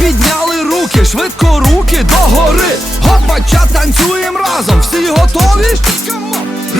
підняли руки, швидко руки догори. Гоп, бача, танцюємо разом. Всі готові?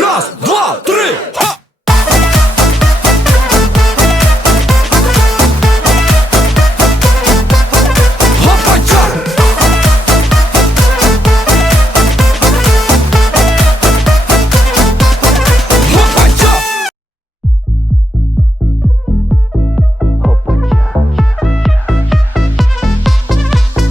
Раз, два, три. Ха!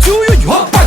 九月女王。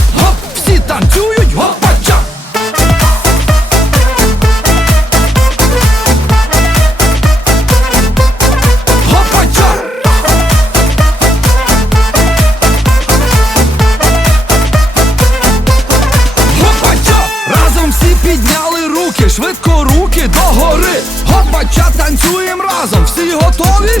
Хоча танцюємо разом, всі готові.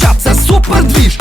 Хоча це супер двіж.